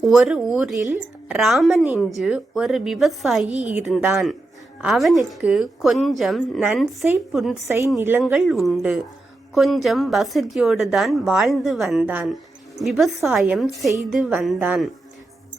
ஒரு ஊரில் ராமன் என்று ஒரு விவசாயி இருந்தான். அவனுக்கு கொஞ்சம் நன்சை புன்சை நிலங்கள் உண்டு. கொஞ்சம் வசதியோடு தான் வாழ்ந்து வந்தான். விவசாயம் செய்து வந்தான்.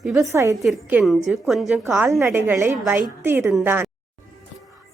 விவசாயத்திற்கென்று கொஞ்சம் கால்நடைகளை வைத்து இருந்தான்.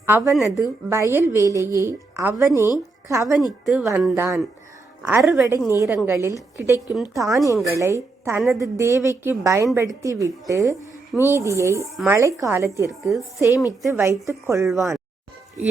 அவனது வயல் வேலையை அவனே கவனித்து வந்தான். அறுவடை நேரங்களில் கிடைக்கும் தானியங்களை தனது தேவைக்கு பயன்படுத்திவிட்டு மீதியை மழைக்காலத்திற்கு சேமித்து வைத்துக் கொள்வான்.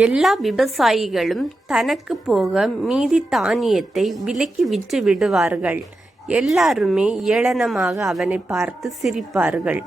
எல்லா விவசாயிகளும் தனக்கு போக மீதி தானியத்தை விலைக்கு விற்று விடுவார்கள். எல்லாருமே ஏளனமாக அவனை பார்த்து சிரிப்பார்கள்.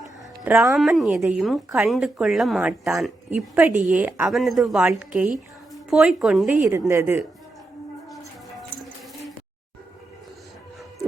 ராமன் எதையும் கண்டு கொள்ள மாட்டான். இப்படியே அவனது வாழ்க்கை போய்கொண்டு இருந்தது.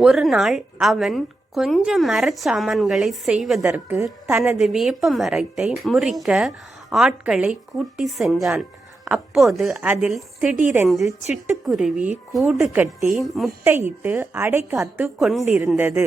ஒரு நாள் அவன் கொஞ்ச மரச்சாமான்களை செய்வதற்கு தனது வேப்ப மரத்தை முறிக்க ஆட்களை கூட்டி சென்றான். அப்போது அதில் திடீரென்று சிட்டுக்குருவி கூடு கட்டி முட்டையிட்டு அடைகாத்துக் கொண்டிருந்தது.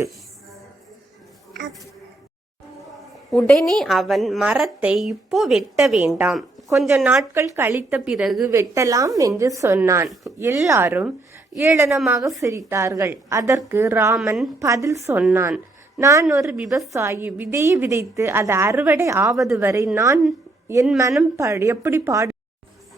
உடனே அவன் மரத்தை இப்போ வெட்ட வேண்டாம். கொஞ்ச நாட்கள் கழித்த பிறகு வெட்டலாம் என்று சொன்னான். எல்லாரும் ஏளனமாக சிரித்தார்கள். அதற்கு ராமன் பதில் சொன்னான் நான் ஒரு விவசாயி. விதையை விதைத்து அது அறுவடை ஆவது வரை நான் என் மனம் எப்படி பாடு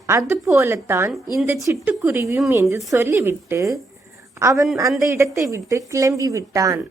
அதுபோலத்தான் இந்த சிட்டுக்குருவியும் என்று சொல்லிவிட்டு அவன் அந்த இடத்தை விட்டு கிளம்பி விட்டான்.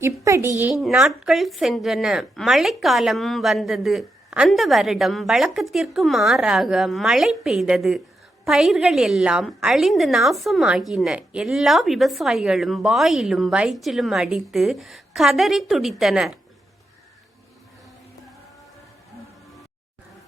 இப்படியே நாட்கள் சென்றன. மழைக்காலமும் வந்தது. அந்த வருடம் வழக்கத்திற்கு மாறாக மழை பெய்தது. பயிர்கள் எல்லாம் அழிந்து நாசமாகின. எல்லா விவசாயிகளும் வாயிலும் வயிற்றிலும் அடித்து கதறித் துடித்தனர்.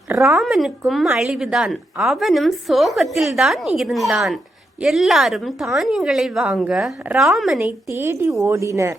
ராமனுக்கும் அழிவுதான். அவனும் சோகத்தில்தான் இருந்தான். எல்லாரும் தானியங்களை வாங்க ராமனை தேடி ஓடினர்.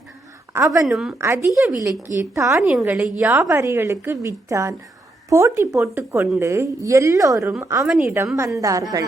அவனும் அதிக விலைக்கு தானியங்களை வியாபாரிகளுக்கு விற்றான். போட்டி போட்டுக்கொண்டு எல்லோரும் அவனிடம் வந்தார்கள்.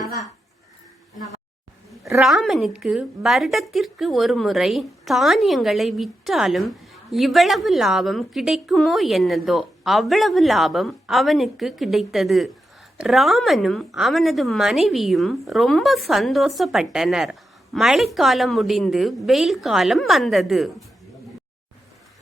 ராமனுக்கு வருடத்திற்கு ஒரு முறை தானியங்களை விற்றாலும் இவ்வளவு லாபம் கிடைக்குமோ என்னதோ அவ்வளவு லாபம் அவனுக்கு கிடைத்தது. ராமனும் அவனது மனைவியும் ரொம்ப சந்தோஷப்பட்டனர். மழைக்காலம் முடிந்து வெயில் காலம் வந்தது.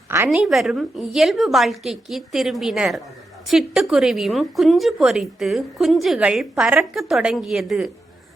அனைவரும் இயல்பு வாழ்க்கைக்கு திரும்பினர். சிட்டுக்குருவியும் குஞ்சு பொறித்து குஞ்சுகள் பறக்கத் தொடங்கியது.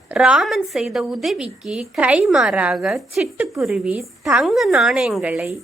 ராமன் செய்த உதவிக்கு கைமாறாக சிட்டுக்குருவி தங்க நாணயங்களை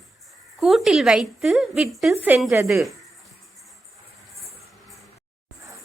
கூட்டில் வைத்து விட்டு சென்றது.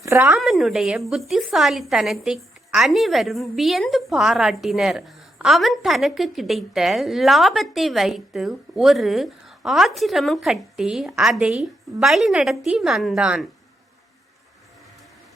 ராமனுடைய புத்திசாலித்தனத்தை அனைவரும் வியந்து பாராட்டினர். அவன் தனக்கு கிடைத்த லாபத்தை வைத்து ஒரு ஆச்சிரமம் கட்டி அதை வழிநடத்தி வந்தான்.